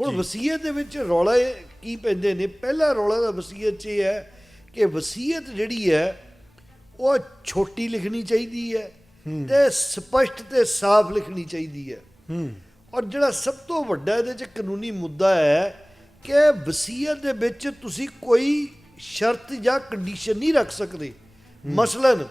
ਹੁਣ ਵਸੀਅਤ ਦੇ ਵਿੱਚ ਰੌਲਾ ਕੀ ਪੈਂਦੇ ਨੇ? ਪਹਿਲਾ ਰੌਲਾ ਦਾ ਵਸੀਅਤ 'ਚ ਇਹ ਹੈ ਕਿ ਵਸੀਅਤ ਜਿਹੜੀ ਹੈ ਉਹ ਛੋਟੀ ਲਿਖਣੀ ਚਾਹੀਦੀ ਹੈ ਤੇ ਸਪਸ਼ਟ ਤੇ ਸਾਫ਼ ਲਿਖਣੀ ਚਾਹੀਦੀ ਹੈ। ਹੂੰ। ਔਰ ਜਿਹੜਾ ਸਭ ਤੋਂ ਵੱਡਾ ਇਹਦੇ 'ਚ ਕਾਨੂੰਨੀ ਮੁੱਦਾ ਹੈ ਕਿ ਵਸੀਅਤ ਦੇ ਵਿੱਚ ਤੁਸੀਂ ਕੋਈ ਸ਼ਰਤ ਜਾਂ ਕੰਡੀਸ਼ਨ ਨਹੀਂ ਰੱਖ ਸਕਦੇ। ਮਸਲਨ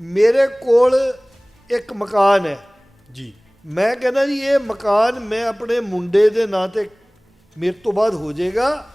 ਮੇਰੇ ਕੋਲ ਇੱਕ ਮਕਾਨ ਹੈ। ਜੀ। ਮੈਂ ਕਹਿੰਦਾ ਜੀ ਇਹ ਮਕਾਨ ਮੈਂ ਆਪਣੇ ਮੁੰਡੇ ਦੇ ਨਾਂ ਤੇ ਮੇਰੇ ਤੋਂ ਬਾਅਦ ਹੋ ਜਾਏਗਾ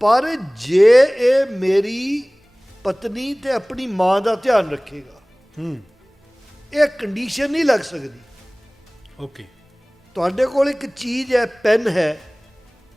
ਪਰ ਜੇ ਇਹ ਮੇਰੀ ਪਤਨੀ ਤੇ ਆਪਣੀ ਮਾਂ ਦਾ ਧਿਆਨ ਰੱਖੇਗਾ ਹੂੰ। ਇਹ ਕੰਡੀਸ਼ਨ ਨਹੀਂ ਲੱਗ ਸਕਦੀ। ਓਕੇ। ਤੁਹਾਡੇ ਕੋਲ ਇੱਕ ਚੀਜ਼ ਹੈ ਪੈਨ ਹੈ।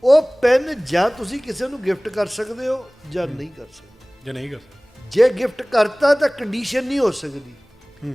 ਉਹ ਪੈਨ ਜਾਂ ਤੁਸੀਂ ਕਿਸੇ ਨੂੰ ਗਿਫਟ ਕਰ ਸਕਦੇ ਹੋ ਜਾਂ ਨਹੀਂ ਕਰ ਸਕਦੇ। ਜਾਂ ਨਹੀਂ ਕਰ ਸਕਦਾ। ਜੇ ਗਿਫਟ ਕਰਤਾ ਤਾਂ ਕੰਡੀਸ਼ਨ ਨਹੀਂ ਹੋ ਸਕਦੀ।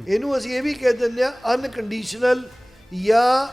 ਇਹਨੂੰ ਅਸੀਂ ਇਹ ਵੀ ਕਹਿ ਦਿੰਦੇ ਆ ਅਨਕੰਡੀਸ਼ਨਲ ਜਾਂ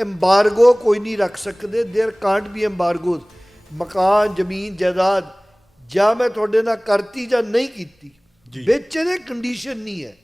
ਐਮਬਾਰਗੋ ਕੋਈ ਨਹੀਂ ਰੱਖ ਸਕਦੇ देयर ਕਾਂਟ ਬੀ ਐਮਬਾਰਗੋਸ ਮਕਾਨ ਜ਼ਮੀਨ ਜਾਇਦਾਦ ਜਾਂ ਮੈਂ ਤੁਹਾਡੇ ਨਾਲ ਕਰਤੀ ਜਾਂ ਨਹੀਂ ਕੀਤੀ ਜੀ। ਵਿੱਚ ਇਹਦੇ ਕੰਡੀਸ਼ਨ ਨਹੀਂ ਹੈ